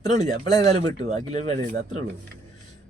അത്രേ ഉള്ളൂ. നമ്മളേതായാലും വിട്ടു. ബാക്കിയുള്ള വേണ്ട അത്രേ ഉള്ളൂ.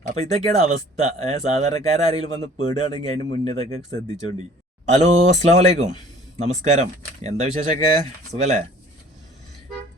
അപ്പൊ ഇതൊക്കെയാണ് അവസ്ഥ. സാധാരണക്കാരെങ്കിലും വന്ന് പേടുകയാണെങ്കിൽ അതിന് മുന്നേ ഇതൊക്കെ ശ്രദ്ധിച്ചോണ്ടി. ഹലോ അസ്സാം വലൈക്കും നമസ്കാരം. എന്താ വിശേഷമൊക്കെ? സുഖല്ലേ?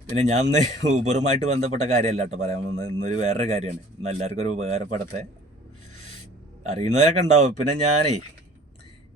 പിന്നെ ഞാൻ ഇന്ന് ഊബറുമായിട്ട് ബന്ധപ്പെട്ട കാര്യമല്ല കേട്ടോ പറയാൻ വന്നത്. ഇന്നൊരു വേറൊരു കാര്യമാണ്. ഇന്ന് എല്ലാവർക്കും ഒരു ഉപകാരപ്പെടട്ടെ. അറിയുന്നവരൊക്കെ ഉണ്ടാവും. പിന്നെ ഞാനേ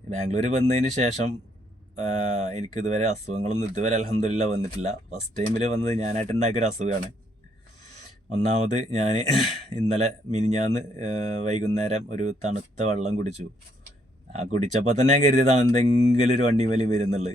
ബാംഗ്ലൂർ വന്നതിന് ശേഷം എനിക്കിതുവരെ അസുഖങ്ങളൊന്നും ഇതുവരെ അലഹമില്ല വന്നിട്ടില്ല. ഫസ്റ്റ് ടൈമിൽ വന്നത് ഞാനായിട്ട് ഉണ്ടാക്കിയൊരു അസുഖമാണ്. ഒന്നാമത് ഞാൻ ഇന്നലെ മിനിഞ്ഞാന്ന് വൈകുന്നേരം ഒരു തണുത്ത വെള്ളം കുടിച്ചു. ആ കുടിച്ചപ്പോൾ തന്നെ ഞാൻ കരുതിയതാണ് എന്തെങ്കിലും ഒരു വണ്ടി വലി വരുന്നുള്ളത്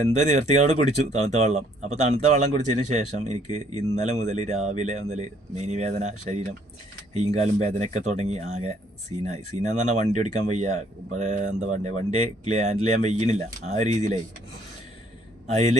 എന്തോ നിവർത്തികളോട് കുടിച്ചു തണുത്ത വെള്ളം. അപ്പോൾ തണുത്ത വെള്ളം കുടിച്ചതിന് ശേഷം എനിക്ക് ഇന്നലെ മുതൽ രാവിലെ മുതൽ മേനി വേദന ശരീരം കൈയും വേദനയൊക്കെ തുടങ്ങി ആകെ സീനായി. സീന എന്ന് പറഞ്ഞാൽ വണ്ടി ഓടിക്കാൻ വയ്യ. എന്താ പറയുക വണ്ടി ഹാൻഡിൽ ചെയ്യാൻ വയ്യണില്ല. ആ രീതിയിലായി. അതിൽ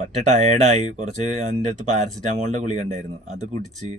പറ്റ ടയേർഡായി കുറച്ച് എന്റെ അടുത്ത് പാരസിറ്റാമോളിന്റെ ഗുളിക ഉണ്ടായിരുന്നു. അത് കുടിച്ച്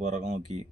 കുറേ നോക്കി.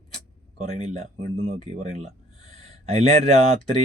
കുറയണില്ല. വീണ്ടും നോക്കി കുറയണില്ല. അതിൽ രാത്രി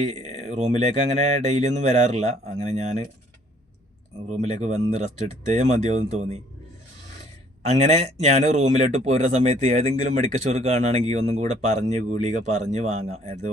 റൂമിലേക്ക് അങ്ങനെ ഡെയിലി ഒന്നും വരാറില്ല. അങ്ങനെ ഞാൻ റൂമിലേക്ക് വന്ന് റെസ്റ്റ് എടുത്തേ മതിയാവും തോന്നി. അങ്ങനെ ഞാൻ റൂമിലോട്ട് പോരുന്ന സമയത്ത് ഏതെങ്കിലും മെഡിക്കൽ സ്റ്റോർ കാണുകയാണെങ്കിൽ ഒന്നും കൂടെ പറഞ്ഞ് ഗുളിക പറഞ്ഞ് വാങ്ങാം. അത്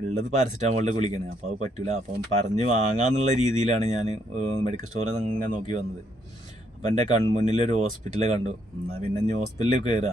ഉള്ളത് പാരസിറ്റാമോളിന്റെ ഗുളികയാണ്. അപ്പോൾ അത് പറ്റില്ല അപ്പം പറഞ്ഞ് വാങ്ങാന്നുള്ള രീതിയിലാണ് ഞാൻ മെഡിക്കൽ സ്റ്റോറിൽ അങ്ങനെ നോക്കി വന്നത്. അപ്പം എന്റെ കൺമുന്നിൽ ഒരു ഹോസ്പിറ്റൽ കണ്ടു. എന്നാൽ പിന്നെ ഇനി ഹോസ്പിറ്റലിൽ കയറുക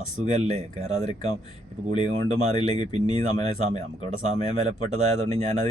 അസുഖമല്ലേ കയറാതിരിക്കാം ഇപ്പോൾ ഗുളിക കൊണ്ട് മാറിയില്ലെങ്കിൽ പിന്നെയും സമയം സമയം. നമുക്കവിടെ സമയം വിലപ്പെട്ടതായതുകൊണ്ട് ഞാനത്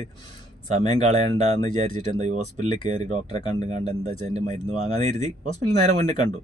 സമയം കളയണ്ട എന്ന് വിചാരിച്ചിട്ട് എന്താ ഹോസ്പിറ്റലിൽ കയറി ഡോക്ടറെ കണ്ടു കണ്ട് എന്താ വെച്ചാൽ എന്റെ മരുന്ന് വാങ്ങാൻ കരുതി. ഹോസ്പിറ്റലിൽ നേരെ മുന്നേ കണ്ടു.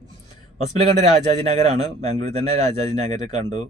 ഹോസ്പിറ്റലിൽ കണ്ട് രാജാജി നഗറാണ് ബാംഗ്ലൂരിൽ തന്നെ രാജാജി നഗറിൽ കണ്ടു.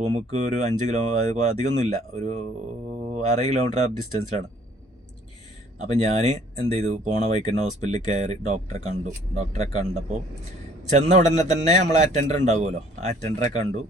റൂമുക്ക് ഒരു അഞ്ച് കിലോ അധികമൊന്നുമില്ല. ഒരു അര കിലോമീറ്റർ ഡിസ്റ്റൻസിലാണ് അപ്പം ഞാൻ എന്ത് ചെയ്തു പോണ വൈക്കുന്ന ഹോസ്പിറ്റലിൽ കയറി ഡോക്ടറെ കണ്ടു. ഡോക്ടറെ കണ്ടപ്പോൾ ചെന്ന ഉടനെ തന്നെ നമ്മൾ അറ്റൻഡർ ഉണ്ടാകുമല്ലോ ആ അറ്റൻഡറെ കണ്ടു.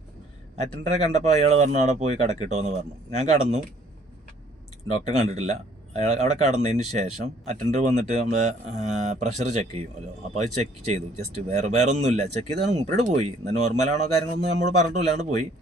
അറ്റൻഡറെ കണ്ടപ്പോൾ അയാൾ പറഞ്ഞു അവിടെ പോയി കിടക്കിട്ടോ എന്ന് പറഞ്ഞു. ഞാൻ കടന്നു. ഡോക്ടറെ കണ്ടിട്ടില്ല. അയാൾ അവിടെ കടന്നതിന് ശേഷം അറ്റൻഡർ വന്നിട്ട് നമ്മൾ പ്രഷർ ചെക്ക് ചെയ്യുമല്ലോ. അപ്പോൾ അത് ചെക്ക് ചെയ്തു. ജസ്റ്റ് വേറെ വേറെ ഒന്നുമില്ല ചെക്ക് ചെയ്താണ് മൂപ്പരോട് പോയി. എന്നാൽ നോർമലാണോ കാര്യങ്ങളൊന്നും നമ്മൾ പറഞ്ഞിട്ടില്ല അങ്ങോട്ട് പോയി.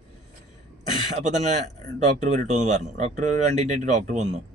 അപ്പോൾ തന്നെ ഡോക്ടർ വരട്ടോ എന്ന് പറഞ്ഞു ഡോക്ടർ രണ്ടിന്റെ ഡോക്ടർ വന്നു.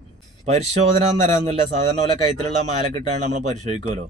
പരിശോധന എന്ന് പറയാനൊന്നുമില്ല സാധാരണ പോലെ കൈത്തിലുള്ള മാല കിട്ടാണ്ട് നമ്മൾ പരിശോധിക്കുമല്ലോ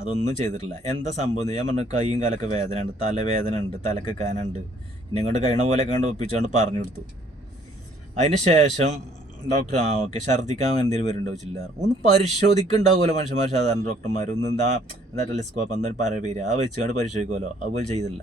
അതൊന്നും ചെയ്തിട്ടില്ല. എന്താ സംഭവം ഞാൻ പറഞ്ഞു കൈയും കാലൊക്കെ വേദന ഉണ്ട് തലവേദന ഉണ്ട് തലക്ക് കാനുണ്ട്. എന്നെ കഴിയണ പോലെ കണ്ട് ഒപ്പിച്ചുകൊണ്ട് പറഞ്ഞു കൊടുത്തു. അതിന് ശേഷം ഡോക്ടർ ആ ഓക്കെ ഛർദ്ദിക്കാൻ എന്തെങ്കിലും വരുന്നുണ്ടോ ചില്ല ഒന്ന് പരിശോധിക്കുന്നുണ്ടാവുമല്ലോ മനുഷ്യന്മാർ സാധാരണ ഡോക്ടർമാർ ഒന്ന് എന്താ എന്താ ടെലിസ്കോപ്പ് എന്തായാലും പറയ പേര്. ആ വെച്ചുകൊണ്ട് പരിശോധിക്കുമല്ലോ അതുപോലെ ചെയ്തില്ല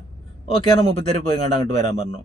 ഓക്കെ ആണ് മുപ്പത്തേര് പോയി കണ്ട് അങ്ങോട്ട് വരാൻ പറഞ്ഞു.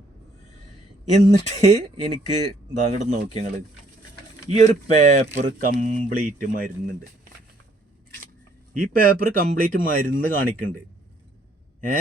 എന്നിട്ട് എനിക്ക് ഇതാ അങ്ങോട്ട് നോക്കി ഞങ്ങൾ ഈ ഒരു പേപ്പർ കംപ്ലീറ്റ് മരുന്നുണ്ട്. ഈ പേപ്പർ കംപ്ലീറ്റ് മരുന്ന് കാണിക്കുന്നുണ്ട് ഏ?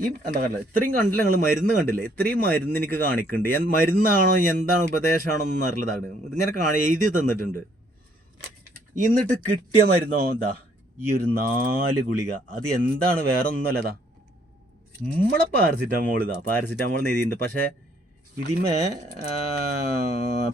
ഈ എന്താ പറയുക ഇത്രയും കണ്ടില്ല നിങ്ങൾ മരുന്ന് കണ്ടില്ല? ഇത്രയും മരുന്ന് എനിക്ക് കാണിക്കുന്നുണ്ട് മരുന്നാണോ എന്താണ് ഉപദേശമാണോ എന്നൊന്നും അറിയില്ലതാണ് ഇതിങ്ങനെ കാണി എഴുതി തന്നിട്ടുണ്ട്. എന്നിട്ട് കിട്ടിയ മരുന്നോ? എന്താ ഈ ഒരു നാല് ഗുളിക. അത് എന്താണ്? വേറെ ഒന്നുമല്ലതാ നമ്മളെ പാരസിറ്റാമോൾ ഇതാ. പാരസിറ്റാമോൾ എഴുതിയിട്ടുണ്ട്. പക്ഷേ ഇതിമേ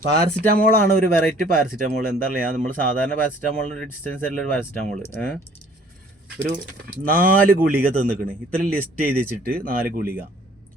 പാരസിറ്റാമോളാണ് ഒരു വെറൈറ്റി പാരസിറ്റാമോൾ എന്താ പറയുക നമ്മൾ സാധാരണ പാരസിറ്റാമോളിന്റെ ഡിസ്റ്റൻസ് ഉള്ള ഒരു പാരസിറ്റാമോൾ ഒരു നാല് ഗുളിക തന്നിക്കണ്. ഇത്ര ലിസ്റ്റ് ചെയ്ത് വെച്ചിട്ട് നാല് ഗുളിക.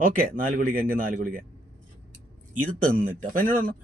ഓക്കെ നാല് ഗുളിക എങ്കിൽ നാല് ഗുളിക. ഇത് തന്നിട്ട്. അപ്പം എന്നോട് പറഞ്ഞു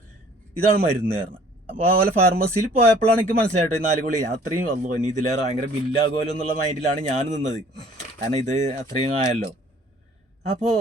ഇതാണ് മരുന്ന് കാരണം അപ്പോൾ അതുപോലെ ഫാർമസിയിൽ പോയപ്പോഴാണ് എനിക്ക് മനസ്സിലായിട്ട് ഈ നാല് ഗുളിക. അത്രയും വന്നു. ഇനി ഇതിലേറെ ഭയങ്കര ബില്ലാകുമല്ലോ എന്നുള്ള മൈൻഡിലാണ് ഞാൻ നിന്നത്. കാരണം ഇത് അത്രയും ആയല്ലോ. അപ്പോൾ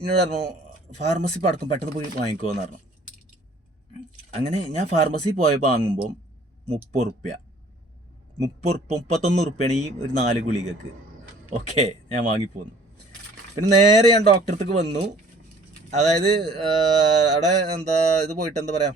എന്നോട് പറഞ്ഞു ഫാർമസി പടക്കം പെട്ടെന്ന് പോയി വാങ്ങിക്കുമെന്ന് പറഞ്ഞു. അങ്ങനെ ഞാൻ ഫാർമസി പോയപ്പോൾ വാങ്ങുമ്പോൾ മുപ്പത് റുപ്യ. മുപ്പത് മുപ്പത്തൊന്ന് ഉറുപ്പ്യാണ് ഈ ഒരു നാല് ഗുളികക്ക്. ഓക്കെ ഞാൻ വാങ്ങിപ്പോന്നു. പിന്നെ നേരെ ഞാൻ ഡോക്ടർക്ക് വന്നു. അതായത് അവിടെ എന്താ ഇത് പോയിട്ട് എന്താ പറയാ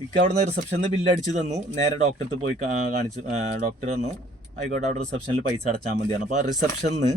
എനിക്ക് അവിടെ നിന്ന് റിസപ്ഷനിൽ ബില്ല് അടിച്ച് തന്നു. നേരെ ഡോക്ടർക്ക് പോയി കാണിച്ചു ഡോക്ടർ തന്നു ആയിക്കോട്ടെ അവിടെ റിസപ്ഷനിൽ പൈസ അടച്ചാൽ മതിയാണ് അപ്പോൾ ആ റിസപ്ഷനിൽ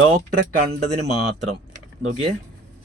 ഡോക്ടറെ കണ്ടതിന് മാത്രം നോക്കിയേ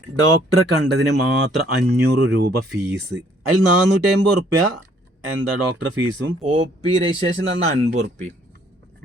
ഡോക്ടറെ കണ്ടതിന് മാത്രം അഞ്ഞൂറ് രൂപ ഫീസ് അതിൽ നാനൂറ്റി അമ്പത് റുപ്യ എന്താ ഡോക്ടറെ ഫീസും ഒ പി രജിസ്ട്രേഷൻ പറഞ്ഞാൽ അൻപത് റുപ്യ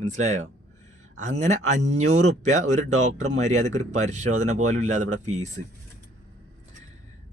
മനസ്സിലായോ? അങ്ങനെ അഞ്ഞൂറ് റുപ്യ ഒരു ഡോക്ടർ മര്യാദയ്ക്ക് ഒരു പരിശോധന പോലും ഇല്ലാതെ ഇവിടെ ഫീസ്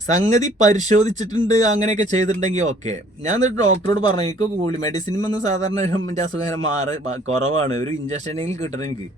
സംഗതി പരിശോധിച്ചിട്ടുണ്ട് അങ്ങനെയൊക്കെ ചെയ്തിട്ടുണ്ടെങ്കിൽ ഓക്കെ ഞാൻ എന്നിട്ട് ഡോക്ടറോട് പറഞ്ഞു എനിക്ക് കൂടി മെഡിസിൻ ഒന്നും സാധാരണ ഒരു അസുഖം അങ്ങനെ മാറി കുറവാണ്. ഒരു ഇഞ്ചക്ഷനെങ്കിലും കിട്ടണം എനിക്ക്.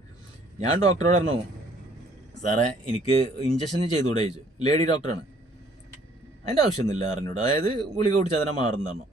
ഞാൻ ഡോക്ടറോട് പറഞ്ഞു സാറേ എനിക്ക് ഇഞ്ചക്ഷൻ ചെയ്തുകൂടെ ചോദിച്ചു ലേഡി ഡോക്ടറാണ് അതിന്റെ ആവശ്യമൊന്നുമില്ല അറിഞ്ഞൂടെ. അതായത് ഗുളിക കുടിച്ചാൽ അതിനെ മാറുന്നതാണോ?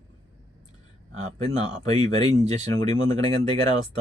അപ്പം അപ്പം ഇവരെ ഇഞ്ചക്ഷനും കൂടി വന്നിക്കണമെങ്കിൽ എന്തൊക്കെ അവസ്ഥ?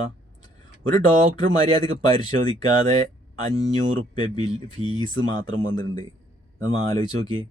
ഒരു ഡോക്ടർ മര്യാദയ്ക്ക് പരിശോധിക്കാതെ അഞ്ഞൂറ് റുപ്യ ബിൽ ഫീസ് മാത്രം വന്നിട്ടുണ്ട്. ഇതൊന്ന് ആലോചിച്ച് നോക്കിയേ.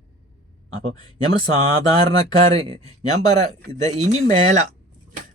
അപ്പോൾ നമ്മൾ സാധാരണക്കാർ ഞാൻ പറ ഇത് ഇനി മേല.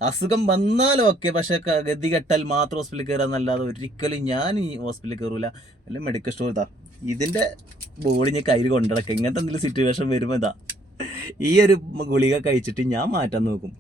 അസുഖം വന്നാലും ഓക്കെ പക്ഷെ ഗതി കെട്ടാൽ മാത്രം ഹോസ്പിറ്റലിൽ കയറാന്നല്ലാതെ ഒരിക്കലും ഞാൻ ഈ ഹോസ്പിറ്റലിൽ കയറൂല അല്ല മെഡിക്കൽ സ്റ്റോർ ഇതാ. ഇതിന്റെ ബോഡി ഞാൻ കയ്യിൽ കൊണ്ടിടക്കുക ഇങ്ങനത്തെ എന്തെങ്കിലും സിറ്റുവേഷൻ വരുമ്പോൾ ഇതാ. ഈ ഒരു ഗുളിക കഴിച്ചിട്ട് ഞാൻ മാറ്റാൻ നോക്കും.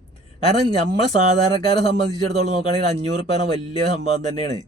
കാരണം നമ്മളെ സാധാരണക്കാരെ സംബന്ധിച്ചിടത്തോളം നോക്കുകയാണെങ്കിൽ അഞ്ഞൂറ് രൂപ വലിയ സംഭവം തന്നെയാണ്.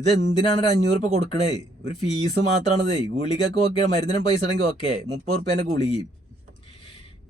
ഇത് എന്തിനാണ് ഒരു അഞ്ഞൂറ് രൂപ കൊടുക്കണേ? ഒരു ഫീസ് മാത്രമാണിത് ഗുളികക്ക് ഓക്കെ മരുന്നിനും പൈസ ഉണ്ടെങ്കിൽ ഓക്കെ മുപ്പത് റുപ്യേന്റെ ഗുളികയും.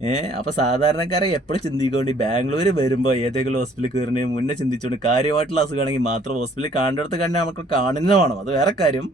ഏഹ് അപ്പൊ സാധാരണക്കാരെ എപ്പോഴും ചിന്തിക്കൊണ്ട് ബാംഗ്ലൂർ വരുമ്പോൾ ഏതെങ്കിലും ഹോസ്പിറ്റലിൽ കയറുന്നതിന് മുന്നേ ചിന്തിച്ചുകൊണ്ട് കാര്യമായിട്ടുള്ള അസുഖമാണെങ്കിൽ മാത്രം ഹോസ്പിറ്റലിൽ കാണേണ്ടടുത്ത് കണ്ട് നമുക്ക് കാണുന്ന വേണം. അത് വേറെ കാര്യം.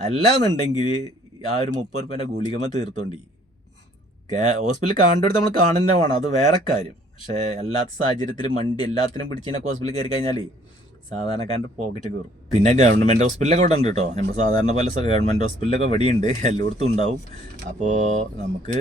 അല്ലാന്നുണ്ടെങ്കിൽ ആ ഒരു മുപ്പത് റുപ്യേന്റെ ഗുളികമ തീർത്തോണ്ടി. ഹോസ്പിറ്റലിൽ കാണേണ്ടടുത്ത് നമ്മൾ കാണുന്ന വേണം. അത് വേറെ കാര്യം. പക്ഷേ അല്ലാത്ത സാഹചര്യത്തിൽ മണ്ടി എല്ലാത്തിനും പിടിച്ചതിനൊക്കെ ഹോസ്പിറ്റലിൽ കയറി കഴിഞ്ഞാൽ സാധാരണക്കാരന്റെ പോക്കറ്റ് കയറും പിന്നെ ഗവൺമെന്റ് ഹോസ്പിറ്റലൊക്കെ ഇവിടെ ഉണ്ട് കേട്ടോ നമ്മൾ സാധാരണ പോലെ ഗവൺമെന്റ് ഹോസ്പിറ്റലൊക്കെ വെടിയുണ്ട് എല്ലായിടത്തും ഉണ്ടാവും. അപ്പോൾ നമുക്ക്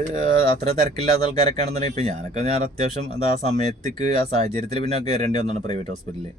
അത്ര തിരക്കില്ലാത്ത ആൾക്കാരൊക്കെ ആണെന്നുണ്ടെങ്കിൽ ഇപ്പം ഞാനൊക്കെ ഞാൻ അത്യാവശ്യം അത് ആ സമയത്തേക്ക് ആ സാഹചര്യത്തിൽ പിന്നെ കയറേണ്ടി വന്നാണ് പ്രൈവറ്റ് ഹോസ്പിറ്റലിൽ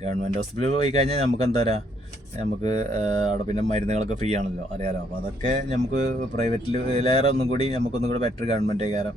ഗവൺമെന്റ് ഹോസ്പിറ്റലിൽ പോയി കഴിഞ്ഞാൽ നമുക്ക് എന്താ പറയുക നമുക്ക് അവിടെ പിന്നെ മരുന്നുകളൊക്കെ ഫ്രീ ആണല്ലോ അറിയാലോ. അപ്പോൾ അതൊക്കെ നമുക്ക് പ്രൈവറ്റിൽ വിലയേറെ ഒന്നും കൂടി നമുക്കൊന്നും കൂടി ബെറ്റർ ഗവൺമെന്റ് കാരണം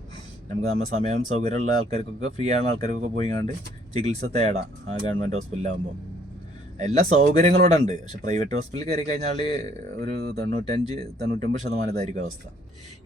നമുക്ക് നമ്മുടെ സമയം സൗകര്യമുള്ള ആൾക്കാർക്കൊക്കെ ഫ്രീ ആണ് ആൾക്കാർക്കൊക്കെ പോയി കണ്ട് ചികിത്സ തേടാം ആ ഗവൺമെന്റ് ഹോസ്പിറ്റലിലാകുമ്പോൾ എല്ലാ സൗകര്യങ്ങളും ഇവിടെ ഉണ്ട്. പക്ഷെ പ്രൈവറ്റ് ഹോസ്പിറ്റലിൽ കയറി കഴിഞ്ഞാൽ ഒരു തൊണ്ണൂറ്റഞ്ച് തൊണ്ണൂറ്റൊമ്പത് ശതമാനത്തായിരിക്കും അവസ്ഥ.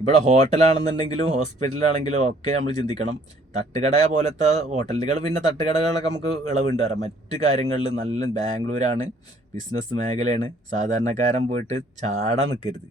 ഇവിടെ ഹോട്ടലാണെന്നുണ്ടെങ്കിലും ഹോസ്പിറ്റലാണെങ്കിലും ഒക്കെ നമ്മൾ ചിന്തിക്കണം. തട്ടുകട പോലത്തെ ഹോട്ടലുകൾ പിന്നെ തട്ടുകടകളൊക്കെ നമുക്ക് ഇളവുണ്ട്. പറയാം മറ്റു കാര്യങ്ങളിൽ നല്ല ബാംഗ്ലൂരാണ് ബിസിനസ് മേഖലയാണ്. സാധാരണക്കാരൻ പോയിട്ട് ചാടാൻ നിൽക്കരുത്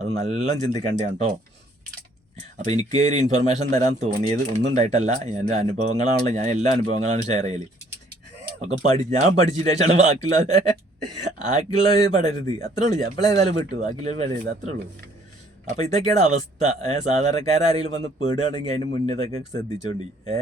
അത് നല്ല ചിന്തിക്കേണ്ടതാണ് കേട്ടോ. അപ്പോൾ എനിക്ക് ഒരു ഇൻഫർമേഷൻ തരാൻ തോന്നിയത് ഒന്നും ഉണ്ടായിട്ടല്ല. എന്റെ അനുഭവങ്ങളാണല്ലോ ഞാൻ എല്ലാ അനുഭവങ്ങളാണ് ഷെയർ ചെയ്യൽ ഒക്കെ പഠി ഞാൻ പഠിച്ചിട്ടാണ് ബാക്കിയുള്ളത് ബാക്കിയുള്ളവർ പെടരുത്. അത്രേ ഉള്ളൂ. നമ്മളേതായാലും വിട്ടു. ബാക്കിയുള്ളവർ പടരുത്. അത്രേ ഉള്ളൂ. അപ്പോൾ ഇതൊക്കെയാണ് അവസ്ഥ. സാധാരണക്കാരെങ്കിലും വന്ന് പെടുകയാണെങ്കിൽ അതിന് മുന്നേ ഇതൊക്കെ ശ്രദ്ധിച്ചോണ്ടി. ഏ?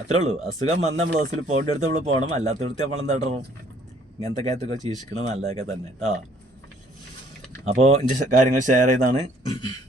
അത്രേ ഉള്ളൂ. അസുഖം വന്ന് നമ്മൾ ഹോസ്പിറ്റലിൽ പോകേണ്ടടുത്ത് നമ്മൾ പോകണം അല്ലാത്തടത്ത് നമ്മൾ എന്താ ഇടണം? ഇങ്ങനത്തെ കാര്യത്തൊക്കെ ചീഷിക്കണം നല്ലതൊക്കെ തന്നെ. കേട്ടോ അപ്പോൾ എന്റെ കാര്യങ്ങൾ ഷെയർ ചെയ്താണ്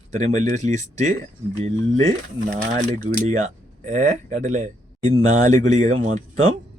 ഇത്രയും വലിയൊരു ലിസ്റ്റ് ബില്ല് നാല് ഗുളിക. ഏ? കണ്ടില്ലേ? ഈ നാല് ഗുളിക മൊത്തം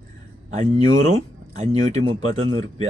അഞ്ഞൂറും അഞ്ഞൂറ്റി മുപ്പത്തൊന്ന് റുപ്യ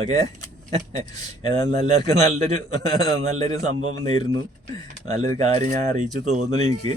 ഓക്കെ? ഏതായാലും എല്ലാവർക്കും നല്ലൊരു നല്ലൊരു സംഭവം നേരുന്നു. നല്ലൊരു കാര്യം ഞാൻ അറിയിച്ചു തോന്നുന്നു എനിക്ക്.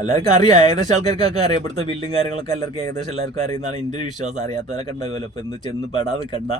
എല്ലാവർക്കും അറിയാം. ഏകദേശം ആൾക്കാർക്കൊക്കെ അറിയാം. ഇവിടുത്തെ ബില്ലും കാര്യങ്ങളൊക്കെ എല്ലാവർക്കും ഏകദേശം എല്ലാവർക്കും അറിയുന്നതാണ് എന്റെ ഒരു വിശ്വാസം. അറിയാത്തവരൊക്കെ ഉണ്ടാവുമല്ലോ. അപ്പോൾ എന്ന് ചെന്ന് പെടാൻ നിൽക്കണ്ട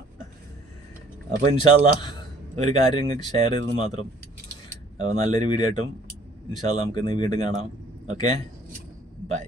അപ്പോൾ ഇൻഷാല്ല ഒരു കാര്യം നിങ്ങൾക്ക് ഷെയർ ചെയ്തത് മാത്രം. അപ്പോൾ നല്ലൊരു വീഡിയോ ആയിട്ടും ഇൻഷാല്ല നമുക്ക് ഇന്ന് വീണ്ടും കാണാം. ഓക്കെ? ബൈ